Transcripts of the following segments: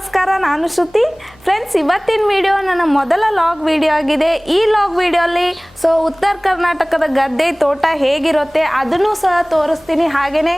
ನಮಸ್ಕಾರ, ನಾನು ಶ್ರುತಿ. ಫ್ರೆಂಡ್ಸ್ ಇವತ್ತಿನ ವಿಡಿಯೋ ನನ್ನ ಮೊದಲ ಲಾಗ್ ವಿಡಿಯೋ ಆಗಿದೆ. ಈ ಲಾಗ್ ವಿಡಿಯೋಲಿ ಸೊ ಉತ್ತರ ಕರ್ನಾಟಕದ ಗದ್ದೆ, ತೋಟ ಹೇಗಿರುತ್ತೆ ಅದನ್ನು ಸಹ ತೋರಿಸ್ತೀನಿ. ಹಾಗೆಯೇ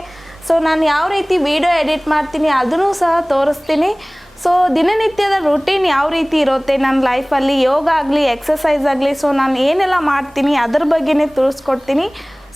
ಸೊ ನಾನು ಯಾವ ರೀತಿ ವಿಡಿಯೋ ಎಡಿಟ್ ಮಾಡ್ತೀನಿ ಅದನ್ನು ಸಹ ತೋರಿಸ್ತೀನಿ. ಸೊ ದಿನನಿತ್ಯದ ರುಟೀನ್ ಯಾವ ರೀತಿ ಇರುತ್ತೆ? ನನ್ನ ಲೈಫಲ್ಲಿ ಯೋಗ ಆಗಲಿ ಎಕ್ಸಸೈಸ್ ಆಗಲಿ ಸೊ ನಾನು ಏನೆಲ್ಲ ಮಾಡ್ತೀನಿ ಅದ್ರ ಬಗ್ಗೆನೇ ತಿಳಿಸ್ಕೊಡ್ತೀನಿ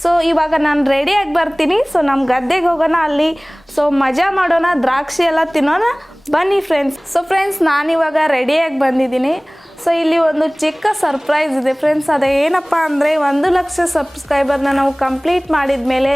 ಸೊ ಇವಾಗ ನಾನು ರೆಡಿಯಾಗಿ ಬರ್ತೀನಿ. ಸೊ ನಮ್ಮ ಗದ್ದೆಗೆ ಹೋಗೋಣ ಅಲ್ಲಿ. ಸೊ ಮಜಾ ಮಾಡೋಣ, ದ್ರಾಕ್ಷಿ ಎಲ್ಲ ತಿನ್ನೋಣ. ಬನ್ನಿ ಫ್ರೆಂಡ್ಸ್ ಸೊ ಫ್ರೆಂಡ್ಸ್ ನಾನಿವಾಗ ರೆಡಿಯಾಗಿ ಬಂದಿದ್ದೀನಿ. ಸೊ ಇಲ್ಲಿ ಒಂದು ಚಿಕ್ಕ ಸರ್ಪ್ರೈಸ್ ಇದೆ. ಫ್ರೆಂಡ್ಸ್ ಅದು ಏನಪ್ಪ ಅಂದರೆ ಒಂದು ಲಕ್ಷ ಸಬ್ಸ್ಕ್ರೈಬರ್ನ ನಾವು ಕಂಪ್ಲೀಟ್ ಮಾಡಿದ ಮೇಲೆ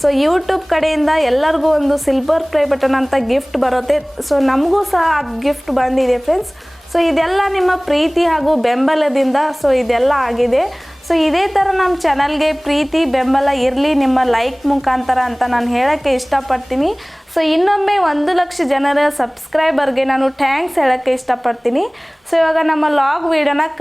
ಸೊ ಯೂಟ್ಯೂಬ್ ಕಡೆಯಿಂದ ಎಲ್ಲರಿಗೂ ಒಂದು ಸಿಲ್ವರ್ ಪ್ಲೇ ಬಟನ್ ಅಂತ ಗಿಫ್ಟ್ ಬರುತ್ತೆ. ಸೊ ನಮಗೂ ಸಹ ಆ ಗಿಫ್ಟ್ ಬಂದಿದೆ ಫ್ರೆಂಡ್ಸ್ ಸೊ ಇದೆಲ್ಲ ನಿಮ್ಮ ಪ್ರೀತಿ ಹಾಗೂ ಬೆಂಬಲದಿಂದ ಸೊ ಇದೆಲ್ಲ ಆಗಿದೆ. ಸೊ ಇದೇ ಥರ ನಮ್ಮ ಚಾನಲ್ಗೆ ಪ್ರೀತಿ, ಬೆಂಬಲ ಇರಲಿ, ನಿಮ್ಮ ಲೈಕ್ ಮುಖಾಂತರ ಅಂತ ನಾನು ಹೇಳೋಕ್ಕೆ ಇಷ್ಟಪಡ್ತೀನಿ. ಸೊ ಇನ್ನೊಮ್ಮೆ ಒಂದು ಲಕ್ಷ ಜನರ ಸಬ್ಸ್ಕ್ರೈಬರ್ಗೆ ನಾನು ಥ್ಯಾಂಕ್ಸ್ ಹೇಳೋಕ್ಕೆ ಇಷ್ಟಪಡ್ತೀನಿ. ಸೊ ಇವಾಗ ನಮ್ಮ ಲಾಗ್ ವೀಡಿಯೋನ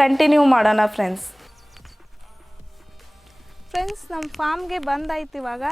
ಕಂಟಿನ್ಯೂ ಮಾಡೋಣ ಫ್ರೆಂಡ್ಸ್ ಫ್ರೆಂಡ್ಸ್ ನಮ್ಮ ಫಾರ್ಮ್ಗೆ ಬಂದಾಯ್ತು ಇವಾಗ.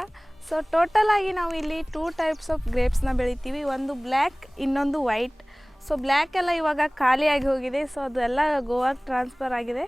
ಸೊ ಟೋಟಲ್ ಆಗಿ ನಾವು ಇಲ್ಲಿ ಟೂ ಟೈಪ್ಸ್ ಆಫ್ ಗ್ರೇಪ್ಸ್ನ ಬೆಳಿತೀವಿ. ಒಂದು ಬ್ಲ್ಯಾಕ್ ಇನ್ನೊಂದು ವೈಟ್ ಸೊ ಬ್ಲ್ಯಾಕ್ ಎಲ್ಲ ಇವಾಗ ಖಾಲಿಯಾಗಿ ಹೋಗಿದೆ. ಸೊ ಅದೆಲ್ಲ ಗೋವಾಗೆ ಟ್ರಾನ್ಸ್ಫರ್ ಆಗಿದೆ.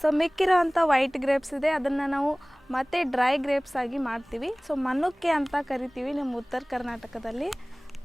ಸೊ ಮಿಕ್ಕಿರೋ ಅಂಥ ವೈಟ್ ಗ್ರೇಪ್ಸ್ ಇದೆ. ಅದನ್ನು ನಾವು ಮತ್ತೆ ಡ್ರೈ ಗ್ರೇಪ್ಸ್ ಆಗಿ ಮಾಡ್ತೀವಿ. ಸೊ ಮನುಕ್ಕೆ ಅಂತ ಕರಿತೀವಿ ನಿಮ್ಮ ಉತ್ತರ ಕರ್ನಾಟಕದಲ್ಲಿ.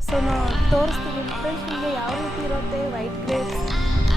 ಸೊ ತೋರಿಸ್ತೀವಿ ಫ್ರೆಂಡ್ಸ್ ನಿಮಗೆ ಯಾವ ರೀತಿ ಇರುತ್ತೆ ವೈಟ್ ಗ್ರೇಪ್ಸ್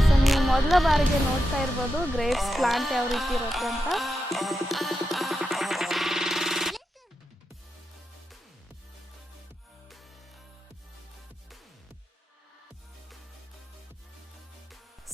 ಸೊ ನೀವು ಮೊದಲ ಬಾರಿಗೆ ನೋಡ್ತಾ ಇರ್ಬೋದು ಗ್ರೇಪ್ಸ್ ಪ್ಲಾಂಟ್ ಯಾವ ರೀತಿ ಇರುತ್ತೆ ಅಂತ.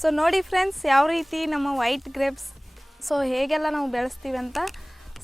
ಸೊ ನೋಡಿ ಫ್ರೆಂಡ್ಸ್ ಯಾವ ರೀತಿ ನಮ್ಮ ವೈಟ್ ಗ್ರೇಪ್ಸ್ ಸೊ ಹೇಗೆಲ್ಲ ನಾವು ಬೆಳೆಸ್ತೀವಿ ಅಂತ.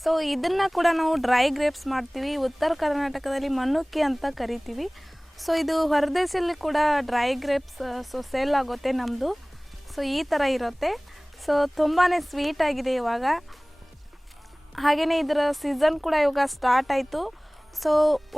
ಸೊ ಇದನ್ನು ಕೂಡ ನಾವು ಡ್ರೈ ಗ್ರೇಪ್ಸ್ ಮಾಡ್ತೀವಿ. ಉತ್ತರ ಕರ್ನಾಟಕದಲ್ಲಿ ಮಣ್ಣುಕ್ಕಿ ಅಂತ ಕರಿತೀವಿ. ಸೊ ಇದು ಹೊರದೇಶದಲ್ಲಿ ಕೂಡ ಡ್ರೈ ಗ್ರೇಪ್ಸ್ ಸೊ ಸೇಲ್ ಆಗುತ್ತೆ ನಮ್ಮದು ಸೊ ಈ ಥರ ಇರುತ್ತೆ. ಸೊ ತುಂಬಾ ಸ್ವೀಟ್ ಆಗಿದೆ ಇವಾಗ. ಹಾಗೆಯೇ ಇದರ ಸೀಸನ್ ಕೂಡ ಇವಾಗ ಸ್ಟಾರ್ಟ್ ಆಯಿತು. ಸೊ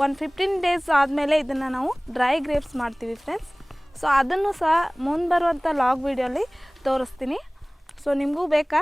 ಒನ್ ಫಿಫ್ಟೀನ್ ಡೇಸ್ ಆದಮೇಲೆ ಇದನ್ನು ನಾವು ಡ್ರೈ ಗ್ರೇಪ್ಸ್ ಮಾಡ್ತೀವಿ ಫ್ರೆಂಡ್ಸ್ ಸೊ ಅದನ್ನು ಸಹ ಮುಂದೆ ಬರುವಂಥ ಲಾಗ್ ವೀಡಿಯೋಲಿ ತೋರಿಸ್ತೀನಿ. ಸೊ ನಿಮಗೂ ಬೇಕಾ?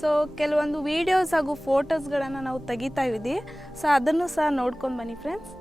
ಸೊ ಕೆಲವೊಂದು ವೀಡಿಯೋಸ್ ಹಾಗೂ ಫೋಟೋಸ್ಗಳನ್ನು ನಾವು ತೆಗಿತಾ ಇದ್ದೀವಿ. ಸೊ ಅದನ್ನು ಸಹ ನೋಡ್ಕೊಂಡು ಬನ್ನಿ ಫ್ರೆಂಡ್ಸ್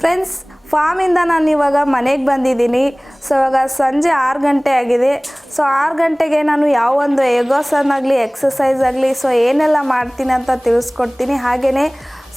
ಫ್ರೆಂಡ್ಸ್ ಫಾರ್ಮಿಂದ ನಾನು ಇವಾಗ ಮನೆಗೆ ಬಂದಿದ್ದೀನಿ. ಸೊ ಇವಾಗ ಸಂಜೆ ಆರು ಗಂಟೆ ಆಗಿದೆ. ಸೊ ಆರು ಗಂಟೆಗೆ ನಾನು ಯಾವ ಒಂದು ಯೋಗಾಸನ ಆಗಲಿ ಎಕ್ಸಸೈಸ್ ಆಗಲಿ ಸೊ ಏನೆಲ್ಲ ಮಾಡ್ತೀನಿ ಅಂತ ತಿಳಿಸ್ಕೊಡ್ತೀನಿ. ಹಾಗೆಯೇ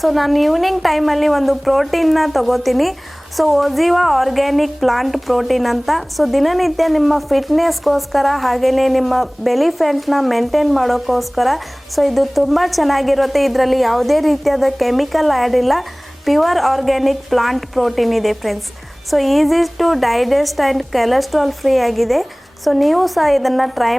ಸೊ ನಾನು ಈವ್ನಿಂಗ್ ಟೈಮಲ್ಲಿ ಒಂದು ಪ್ರೋಟೀನ್ನ ತಗೋತೀನಿ. So Oziva organic plant protein ಅಂತ. ಸೊ ದಿನನಿತ್ಯ ನಿಮ್ಮ ಫಿಟ್ನೆಸ್ಗೋಸ್ಕರ ಹಾಗೆಯೇ ನಿಮ್ಮ ಬೆಲಿ ಫ್ಯಾಟ್ನ ಮೇಂಟೈನ್ ಮಾಡೋಕ್ಕೋಸ್ಕರ. ಸೊ ಇದು ತುಂಬ ಚೆನ್ನಾಗಿರುತ್ತೆ. ಇದರಲ್ಲಿ ಯಾವುದೇ ರೀತಿಯಾದ ಕೆಮಿಕಲ್ ಆ್ಯಡ್ ಇಲ್ಲ. ಪ್ಯೂರ್ ಆರ್ಗ್ಯಾನಿಕ್ ಪ್ಲಾಂಟ್ ಪ್ರೋಟೀನ್ ಇದೆ friends so easy to digest and cholesterol free ಆಗಿದೆ. ಸೊ ನೀವು ಸಹ ಇದನ್ನು ಟ್ರೈ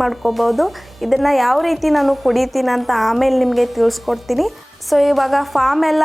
ಮಾಡ್ಕೋಬೋದು. ಇದನ್ನು ಯಾವ ರೀತಿ ನಾನು ಕುಡಿತೀನಿ ಅಂತ ಆಮೇಲೆ ನಿಮಗೆ ತಿಳಿಸ್ಕೊಡ್ತೀನಿ. ಸೊ ಇವಾಗ ಫಾರ್ಮ್ ಎಲ್ಲ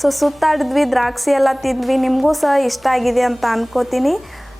ಸೊ ಸುತ್ತಾಡಿದ್ವಿ, ದ್ರಾಕ್ಷಿ ಎಲ್ಲ ತಿಂದ್ವಿ. ನಿಮಗೂ ಸಹ ಇಷ್ಟ ಆಗಿದೆ ಅಂತ ಅಂದ್ಕೋತೀನಿ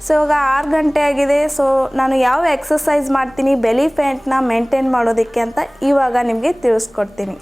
ಸೊ ಇವಾಗ ಆರು ಗಂಟೆ ಆಗಿದೆ. ಸೊ ನಾನು ಯಾವ ಎಕ್ಸಸೈಸ್ ಮಾಡ್ತೀನಿ ಬೆಲಿ ಫ್ಯಾಟ್ನ ಮೇಂಟೈನ್ ಮಾಡೋದಕ್ಕೆ ಅಂತ ಇವಾಗ ನಿಮಗೆ ತಿಳಿಸ್ಕೊಡ್ತೀನಿ.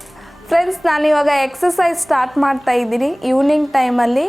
ಫ್ರೆಂಡ್ಸ್ ನಾನು ಇವಾಗ ಎಕ್ಸಸೈಸ್ ಸ್ಟಾರ್ಟ್ ಮಾಡ್ತಾ ಇದ್ದೀನಿ. ಈವ್ನಿಂಗ್ ಟೈಮಲ್ಲಿ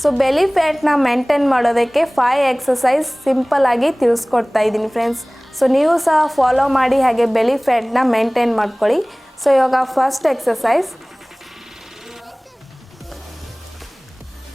ಸೊ ಬೆಲಿ ಫ್ಯಾಟ್ನ ಮೇಂಟೈನ್ ಮಾಡೋದಕ್ಕೆ ಫೈ ಎಕ್ಸಸೈಸ್ ಸಿಂಪಲ್ ಆಗಿ ತಿಳಿಸ್ಕೊಡ್ತಾ ಇದ್ದೀನಿ ಫ್ರೆಂಡ್ಸ್ ಸೊ ನೀವು ಸಹ ಫಾಲೋ ಮಾಡಿ ಹಾಗೆ ಬೆಲಿ ಫ್ಯಾಟ್ನ ಮೇಂಟೈನ್ ಮಾಡ್ಕೊಳ್ಳಿ. ಸೊ ಇವಾಗ ಫಸ್ಟ್ ಎಕ್ಸಸೈಸ್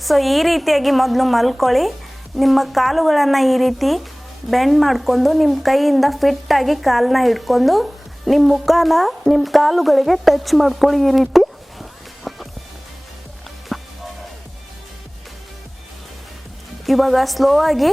ಸೊ ಈ ರೀತಿಯಾಗಿ ಮೊದಲು ಮಲ್ಕೊಳ್ಳಿ. ನಿಮ್ಮ ಕಾಲುಗಳನ್ನು ಈ ರೀತಿ ಬೆಂಡ್ ಮಾಡಿಕೊಂಡು, ನಿಮ್ಮ ಕೈಯಿಂದ ಫಿಟ್ಟಾಗಿ ಕಾಲನ್ನ ಹಿಡ್ಕೊಂಡು ನಿಮ್ಮ ಮುಖನ ನಿಮ್ಮ ಕಾಲುಗಳಿಗೆ ಟಚ್ ಮಾಡ್ಕೊಳ್ಳಿ ಈ ರೀತಿ. ಇವಾಗ ಸ್ಲೋ ಆಗಿ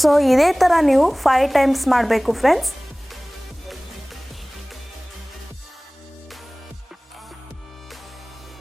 ಸೊ ಇದೇ ಥರ ನೀವು ಫೈವ್ ಟೈಮ್ಸ್ ಮಾಡಬೇಕು ಫ್ರೆಂಡ್ಸ್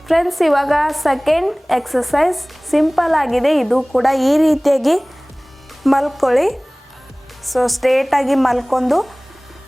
ಫ್ರೆಂಡ್ಸ್ ಇವಾಗ ಸೆಕೆಂಡ್ ಎಕ್ಸಸೈಸ್ ಸಿಂಪಲ್ ಆಗಿದೆ. ಇದು ಕೂಡ ಈ ರೀತಿಯಾಗಿ ಮಲ್ಕೊಳ್ಳಿ. ಸೊ ಸ್ಟ್ರೇಟಾಗಿ ಮಲ್ಕೊಂಡು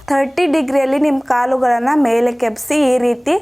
ಥರ್ಟಿ ಡಿಗ್ರಿಯಲ್ಲಿ ನಿಮ್ಮ ಕಾಲುಗಳನ್ನು ಮೇಲೆ ಕೆಪ್ಸಿ ಈ ರೀತಿ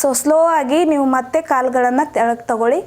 ಸೊ ಸ್ಲೋ ಆಗಿ ನೀವು ಮತ್ತೆ ಕಾಲುಗಳನ್ನು ತೆಳಗೆ ತಗೊಳ್ಳಿ.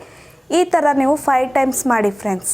ಈ ಥರ ನೀವು ಫೈವ್ ಟೈಮ್ಸ್ ಮಾಡಿ ಫ್ರೆಂಡ್ಸ್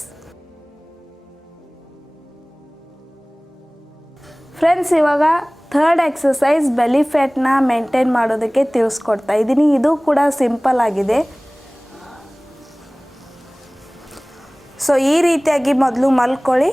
ಫ್ರೆಂಡ್ಸ್ ಇವಾಗ ಥರ್ಡ್ ಎಕ್ಸಸೈಸ್ ಬೆಲಿ ಫ್ಯಾಟ್ನ ಮೇಂಟೈನ್ ಮಾಡೋದಕ್ಕೆ ತಿಳಿಸ್ಕೊಡ್ತಾ ಇದ್ದೀನಿ ಇದು ಕೂಡ ಸಿಂಪಲ್ ಆಗಿದೆ. ಸೊ ಈ ರೀತಿಯಾಗಿ ಮೊದಲು ಮಲ್ಕೊಳ್ಳಿ.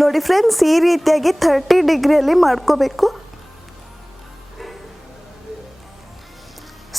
ನೋಡಿ ಫ್ರೆಂಡ್ಸ್ ಈ ರೀತಿಯಾಗಿ ಥರ್ಟಿ ಡಿಗ್ರಿಯಲ್ಲಿ ಮಾಡ್ಕೋಬೇಕು.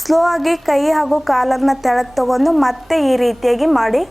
ಸ್ಲೋ ಆಗಿ ಕೈ ಹಾಗೂ ಕಾಲನ್ನು ತೆಳಗೆ ತಗೊಂಡು ಮತ್ತೆ ಈ ರೀತಿಯಾಗಿ ಮಾಡಿ.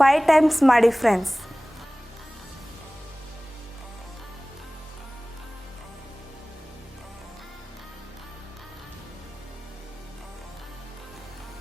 ಫೈವ್ ಟೈಮ್ಸ್ ಮಾಡಿ ಫ್ರೆಂಡ್ಸ್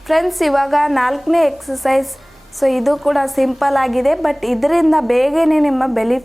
ಫ್ರೆಂಡ್ಸ್ ಇವಾಗ ನಾಲ್ಕನೇ ಎಕ್ಸಸೈಸ್ ಸೊ ಇದು ಕೂಡ ಸಿಂಪಲ್ ಆಗಿದೆ ಬಟ್ ಇದರಿಂದ ಬೇಗನೆ ನಿಮ್ಮ ಬೆಲಿ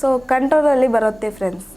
ಸೊ ಕಂಟ್ರೋಲಲ್ಲಿ ಬರುತ್ತೆ ಫ್ರೆಂಡ್ಸ್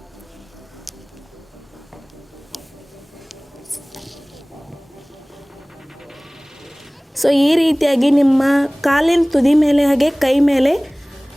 ಸೊ ಈ ರೀತಿಯಾಗಿ ನಿಮ್ಮ ಕಾಲಿನ ತುದಿ ಮೇಲೆ ಹಾಗೆ ಕೈ ಮೇಲೆ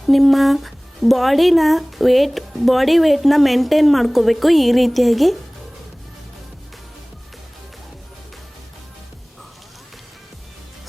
ನಿಮ್ಮ ಬಾಡಿನ ವೇಟ್ ಬಾಡಿ ವೇಟ್ನ ಮೇಂಟೈನ್ ಮಾಡ್ಕೋಬೇಕು ಈ ರೀತಿಯಾಗಿ.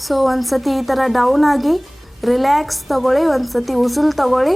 ಸೊ ಒಂದು ಸತಿ ಈ ಥರ ಡೌನ್ ಆಗಿ ರಿಲ್ಯಾಕ್ಸ್ ತಗೊಳ್ಳಿ ಒಂದು ಸತಿ ಉಸಿಲು ತಗೊಳ್ಳಿ.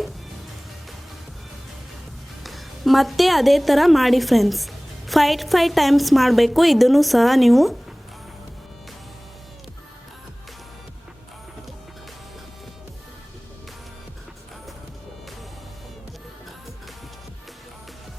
ಮತ್ತೆ ಅದೇ ಥರ ಮಾಡಿ ಫ್ರೆಂಡ್ಸ್ ಫೈವ್ ಫೈವ್ ಟೈಮ್ಸ್ ಮಾಡಬೇಕು, ಇದನ್ನು ಸಹ ನೀವು.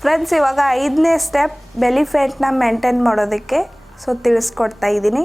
ಫ್ರೆಂಡ್ಸ್ ಇವಾಗ ಐದನೇ ಸ್ಟೆಪ್ ಬೆಲಿಫೆಂಟ್ನ ಮೇಂಟೈನ್ ಮಾಡೋದಕ್ಕೆ. ಸೊ ತಿಳಿಸ್ಕೊಡ್ತಾ ಇದ್ದೀನಿ.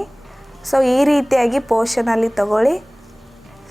ಸೊ ಈ ರೀತಿಯಾಗಿ ಪೋಷನಲ್ಲಿ ತಗೊಳ್ಳಿ.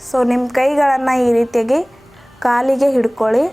ಸೊ ನಿಮ್ಮ ಕೈಗಳನ್ನು ಈ ರೀತಿಯಾಗಿ ಕಾಲಿಗೆ ಹಿಡ್ಕೊಳ್ಳಿ.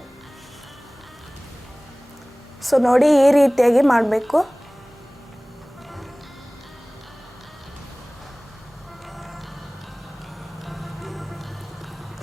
ಸೊ ನೋಡಿ ಈ ರೀತಿಯಾಗಿ ಮಾಡಬೇಕು.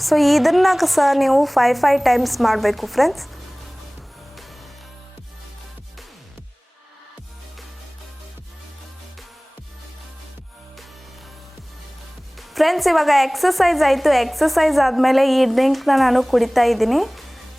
ಸೊ ಇದನ್ನು ಸಹ ನೀವು ಫೈವ್ ಫೈವ್ ಟೈಮ್ಸ್ ಮಾಡಬೇಕು ಫ್ರೆಂಡ್ಸ್ ಫ್ರೆಂಡ್ಸ್ ಇವಾಗ ಎಕ್ಸಸೈಸ್ ಆಯಿತು. ಎಕ್ಸಸೈಸ್ ಆದಮೇಲೆ ಈ ಡ್ರಿಂಕ್ನ ನಾನು ಕುಡಿತಾ ಇದ್ದೀನಿ.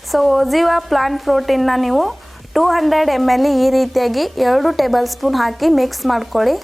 ಸೊ ಓಜಿವಾ ಪ್ಲಾಂಟ್ ಪ್ರೋಟೀನ್ನ ನೀವು ಟೂ ಹಂಡ್ರೆಡ್ ಎಂ ಎಲ್ ಈ ರೀತಿಯಾಗಿ ಎರಡು ಟೇಬಲ್ ಸ್ಪೂನ್ ಹಾಕಿ ಮಿಕ್ಸ್ ಮಾಡ್ಕೊಳ್ಳಿ.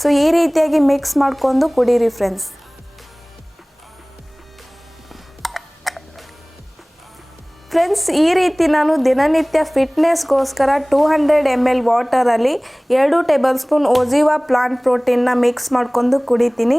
ಸೊ ಈ ರೀತಿಯಾಗಿ ಮಿಕ್ಸ್ ಮಾಡ್ಕೊಂಡು ಕುಡೀರಿ ಫ್ರೆಂಡ್ಸ್ ಫ್ರೆಂಡ್ಸ್ ಈ ರೀತಿ ನಾನು ದಿನನಿತ್ಯ ಫಿಟ್ನೆಸ್ಗೋಸ್ಕರ ಟೂ ಹಂಡ್ರೆಡ್ ಎಂ ಎಲ್ ವಾಟರಲ್ಲಿ ಎರಡು ಟೇಬಲ್ ಸ್ಪೂನ್ ಓಜಿವಾ ಪ್ಲಾಂಟ್ ಪ್ರೋಟೀನ್ನ ಮಿಕ್ಸ್ ಮಾಡ್ಕೊಂಡು ಕುಡಿತೀನಿ.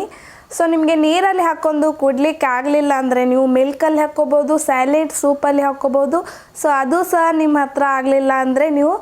ಸೊ ನಿಮಗೆ ನೀರಲ್ಲಿ ಹಾಕ್ಕೊಂಡು ಕುಡ್ಲಿಕ್ಕೆ ಆಗಲಿಲ್ಲ ಅಂದರೆ ನೀವು ಮಿಲ್ಕಲ್ಲಿ ಹಾಕ್ಕೋಬೋದು ಸ್ಯಾಲೆಡ್ ಸೂಪಲ್ಲಿ ಹಾಕ್ಕೋಬೋದು. ಸೊ ಅದು ಸಹ ನಿಮ್ಮ ಹತ್ರ ಆಗಲಿಲ್ಲ ಅಂದರೆ ನೀವು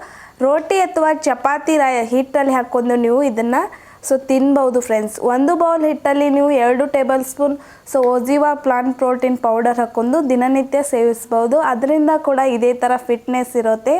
ರೋಟಿ ಅಥವಾ ಚಪಾತಿ ಹಿಟ್ಟಲ್ಲಿ ಹಾಕ್ಕೊಂಡು ನೀವು ಇದನ್ನು ಸೊ ತಿನ್ಬೋದು ಫ್ರೆಂಡ್ಸ್ ಒಂದು ಬೌಲ್ ಹಿಟ್ಟಲ್ಲಿ ನೀವು ಎರಡು tablespoon so Oziva plant protein powder ಹಾಕ್ಕೊಂಡು ದಿನನಿತ್ಯ ಸೇವಿಸ್ಬೋದು. ಅದರಿಂದ ಕೂಡ ಇದೇ ಥರ ಫಿಟ್ನೆಸ್ ಇರುತ್ತೆ.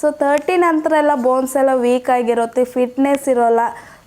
ಸೊ ತರ್ಟಿ ನಂತರ ಎಲ್ಲ ಬೋನ್ಸ್ ಎಲ್ಲ ವೀಕ್ ಆಗಿರುತ್ತೆ ಫಿಟ್ನೆಸ್ ಇರೋಲ್ಲ.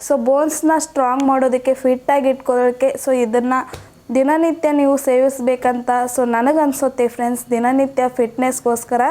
ಸೊ ಬೋನ್ಸ್ನ ಸ್ಟ್ರಾಂಗ್ ಮಾಡೋದಕ್ಕೆ ಫಿಟ್ಟಾಗಿ ಇಟ್ಕೊಳ್ಳೋಕ್ಕೆ ಸೊ ಇದನ್ನು ದಿನನಿತ್ಯ ನೀವು ಸೇವಿಸಬೇಕಂತ ಸೊ ನನಗನ್ಸುತ್ತೆ ಫ್ರೆಂಡ್ಸ್ ದಿನನಿತ್ಯ ಫಿಟ್ನೆಸ್ಗೋಸ್ಕರ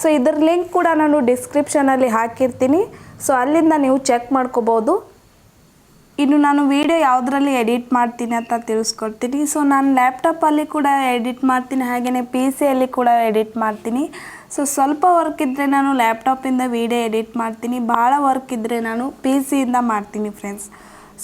ಸೊ ಇದ್ರ ಲಿಂಕ್ ಕೂಡ ನಾನು ಡಿಸ್ಕ್ರಿಪ್ಷನಲ್ಲಿ ಹಾಕಿರ್ತೀನಿ. ಸೊ ಅಲ್ಲಿಂದ ನೀವು ಚೆಕ್ ಮಾಡ್ಕೋಬೋದು. ಇನ್ನು ನಾನು ವಿಡಿಯೋ ಯಾವುದರಲ್ಲಿ ಎಡಿಟ್ ಮಾಡ್ತೀನಿ ಅಂತ ತಿಳಿಸ್ಕೊಡ್ತೀನಿ. ಸೊ ನಾನು ಲ್ಯಾಪ್ಟಾಪಲ್ಲಿ ಕೂಡ ಎಡಿಟ್ ಮಾಡ್ತೀನಿ ಹಾಗೆಯೇ ಪಿ ಸಿಯಲ್ಲಿ ಕೂಡ ಎಡಿಟ್ ಮಾಡ್ತೀನಿ. ಸೊ ಸ್ವಲ್ಪ ವರ್ಕ್ ಇದ್ದರೆ ನಾನು ಲ್ಯಾಪ್ಟಾಪಿಂದ ವಿಡಿಯೋ ಎಡಿಟ್ ಮಾಡ್ತೀನಿ. ಭಾಳ ವರ್ಕ್ ಇದ್ದರೆ ನಾನು ಪಿ ಸಿಯಿಂದ ಮಾಡ್ತೀನಿ ಫ್ರೆಂಡ್ಸ್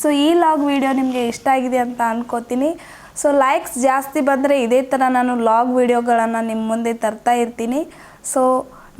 ಸೊ ಈ ಲಾಗ್ ವಿಡಿಯೋ ನಿಮಗೆ ಇಷ್ಟ ಆಗಿದೆ ಅಂತ ಅಂದ್ಕೋತೀನಿ ಸೊ ಲೈಕ್ಸ್ ಜಾಸ್ತಿ ಬಂದರೆ ಇದೇ ಥರ ನಾನು ಲಾಗ್ ವೀಡಿಯೋಗಳನ್ನು ನಿಮ್ಮ ಮುಂದೆ ತರ್ತಾ ಇರ್ತೀನಿ. ಸೊ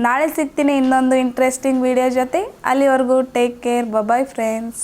ನಾಳೆ ಸಿಗ್ತೀನಿ ಇನ್ನೊಂದು ಇಂಟ್ರೆಸ್ಟಿಂಗ್ ವಿಡಿಯೋ ಜೊತೆ. ಅಲ್ಲಿವರೆಗೂ ಟೇಕ್ ಕೇರ್ ಬಬಾಯ್ ಫ್ರೆಂಡ್ಸ್